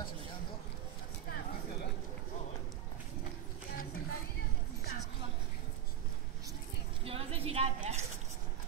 Jo les he girat, eh?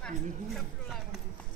Va, cap problema.